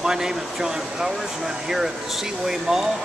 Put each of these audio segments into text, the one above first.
My name is John Powers and I'm here at the Seaway Mall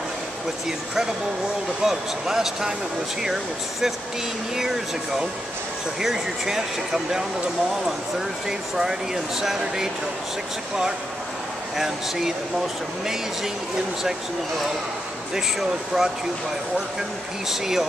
with the incredible world of bugs. The last time it was here was 15 years ago. So here's your chance to come down to the mall on Thursday, Friday, and Saturday till 6 o'clock and see the most amazing insects in the world. This show is brought to you by Orkin PCO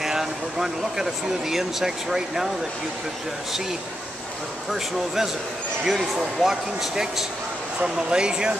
and we're going to look at a few of the insects right now that you could uh, see with a personal visit. Beautiful walking sticks from Malaysia.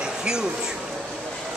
The huge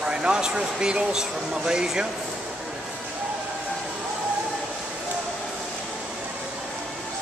rhinoceros beetles from Malaysia.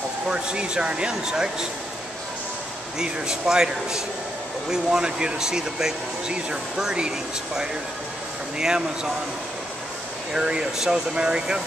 Of course, these aren't insects. These are spiders. But we wanted you to see the big ones. These are bird-eating spiders from the Amazon area of South America.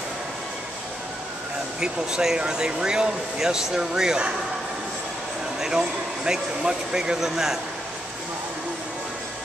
And people say, are they real? Yes, they're real don't make them much bigger than that.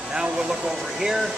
Now we'll look over here.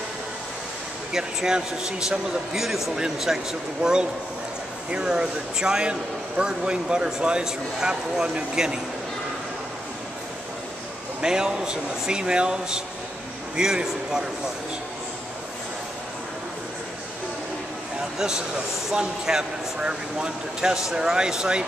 We get a chance to see some of the beautiful insects of the world. Here are the giant birdwing butterflies from Papua New Guinea. The males and the females, beautiful butterflies. And this is a fun cabinet for everyone to test their eyesight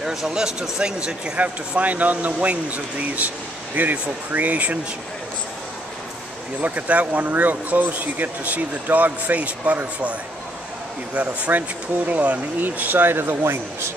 there's a list of things that you have to find on the wings of these beautiful creations. If you look at that one real close, you get to see the dog-faced butterfly. You've got a French poodle on each side of the wings.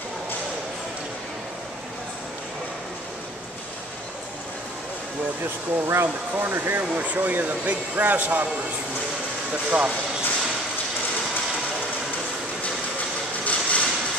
We'll just go around the corner here and we'll show you the big grasshoppers from the tropics.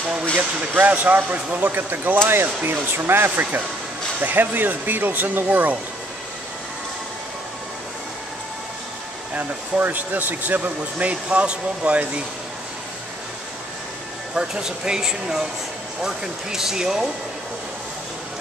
Before we get to the grasshoppers, we'll look at the Goliath beetles from Africa, the heaviest beetles in the world. And of course, this exhibit was made possible by the participation of Orkin PCO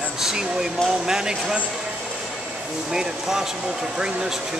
and Seaway Mall Management, who made it possible to bring this to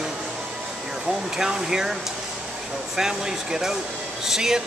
your hometown here. So families get out, see it,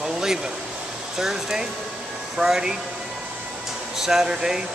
believe it. Thursday, Friday, Saturday.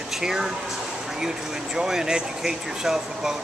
It's here for you to enjoy and educate yourself about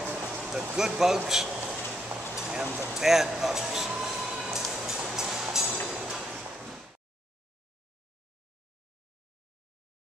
the good bugs and the bad bugs.